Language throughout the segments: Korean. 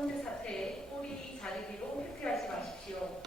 펀드 사태에 꼬리 자르기로 회피하지 마십시오.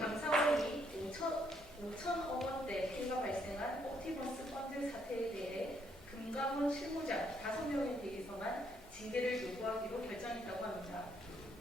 감사원이 5천, 5천억 원대 피해가 발생한 옵티머스 펀드 사태에 대해 금감원 실무자 5명에 대해서만 징계를 요구하기로 결정했다고 합니다.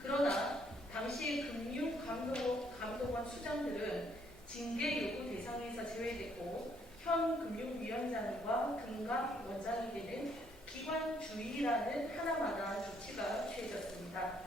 그러나 당시 금융감독원 수장들은 징계 요구 대상에서 제외됐고 현 금융위원장과 금감 원장이 되는 기관 주의라는 하나마다 조치가 취해졌습니다.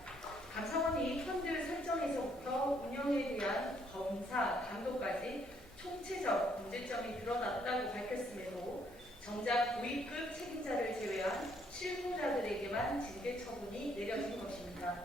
감사원이 펀드 설정에서부터 운영에 대한 검사, 감독까지 총체적 문제점이 드러났다고 밝혔음에도 정작 고위급 책임자를 제외한 실무자들에게만 징계 처분이 내려진 것입니다.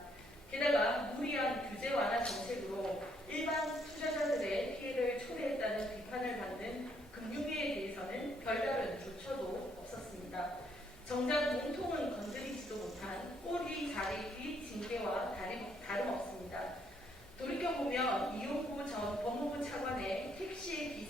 게다가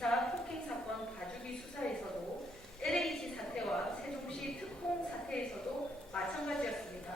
2014 폭행 사건 가주기 수사에서도 LH 사태와 세종시 특공 사태에서도 마찬가지였습니다.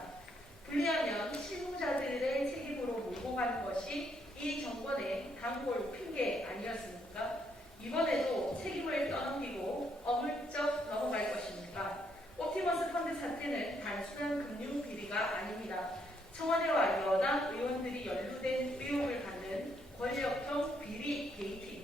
불리하면 실무자들의 책임으로 몰고 가는 것이 이 정권의 단골 핑계 아니었습니까? 이번에도 책임을 떠넘기고 어물쩍 넘어갈 것입니까? 옵티머스 펀드 사태는 단순한 금융 비리가 아닙니다. 청와대와 여당 의원들이 연루된 의혹을 받는 권력형 비리 게이트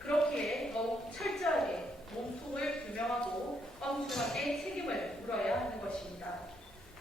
그렇기에 더욱 철저하게 몸통을 규명하고 엄중하게 책임을 물어야 하는 것입니다.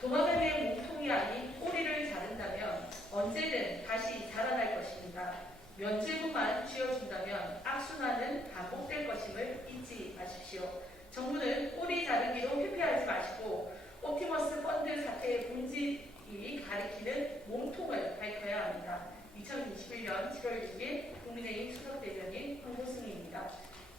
도마뱀의 몸통이 아닌 꼬리를 자른다면 언제든 다시 자라날 것입니다. 면죄부만 쥐어준다면 악순환은 반복될 것임을 잊지 마십시오. 정부는 꼬리 자르기로 회피하지 마시고 옵티머스 펀드 사태의 본질이 가리키는 몸통을 밝혀야 합니다. 2021년 7월 6일 국민의힘 수석대변인 황교승입니다.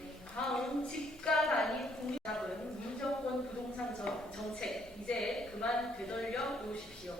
네, 다음 집값 아닌 국민답은 민정권 정책 이제 그만 되돌려 놓으십시오.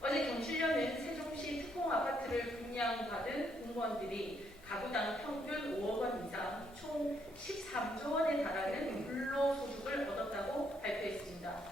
어제 경실련은 세종시 특공 아파트를 분양받은 공무원들이 가구당 평균 5억 원 이상 총 13조 원에 달하는 불로소득을 얻었다고 발표했습니다.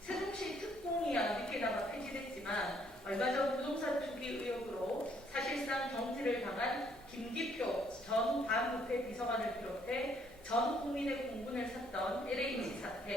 세종시 특공이야 늦게나마 폐지됐지만 얼마 전 부동산 투기 의혹으로 사실상 경질을 당한 김기표 전 반부패 비서관을 비롯해 전 국민의 공분을 샀던 LH 사태,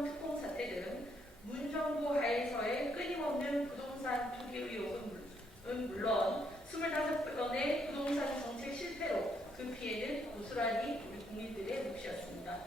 관평원 특공 사태 등 문정부 하에서의 끊임없는 부동산 투기 의혹은 물론 25건의 부동산 정책 실패로 그 피해는 고스란히 우리 국민들의 몫이었습니다.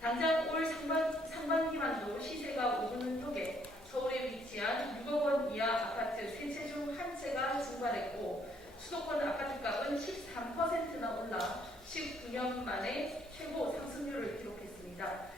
당장 올 상반, 상반기만도 시세가 오르는 쪽에 서울에 위치한 6억 원 이하 아파트 세채중 한 채가 증발했고 수도권 아파트값은 13%나 올라 19년 만에 최고 상승률을 기록했습니다.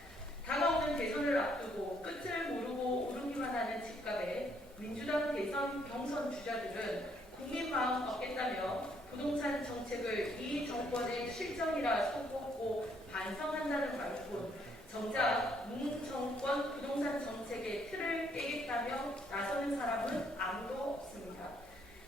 다가오는 대선을 앞두고 끝을 모르고 오르기만 하는 집값에 민주당 대선 경선 주자들은 국민 마음 얻겠다며 부동산 정책을 이 정권의 실정이라 손꼽고 반성한다는 말뿐 정작 문 정권 부동산 정책의 틀을 깨겠다며 나서는 사람은 아무도 없습니다.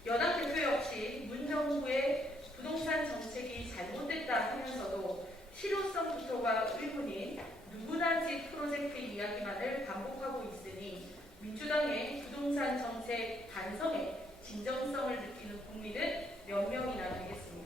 여당 대표 역시 문 정부의 부동산 정책이 잘못됐다 하면서도 실효성부터가 의문인 누구나 집 프로젝트 이야기만을 반복하고 있으니 민주당의 부동산 정책 반성에 진정성을 느끼는 국민은 몇 명이나 되겠습니까?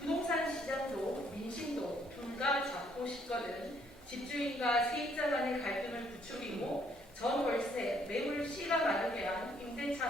부동산 시장도 민심도 둘 다 잡고 싶거든 집주인과 세입자 간의 갈등을 부추기고 전월세, 매물 시가 마르게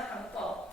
3법,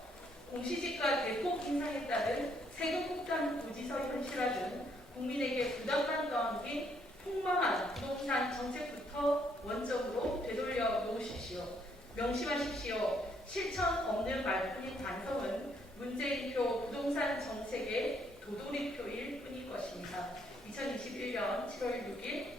공시지가 대폭 인상에 따른 세금 폭탄 고지서 현실화 등 국민에게 부담만 떠안긴 폭망한 부동산 정책부터 원적으로 되돌려 놓으십시오. 명심하십시오. 실천 없는 말뿐인 반성은 문재인표 부동산 정책의 도돌이표일 뿐일 것입니다. 2021년 7월 6일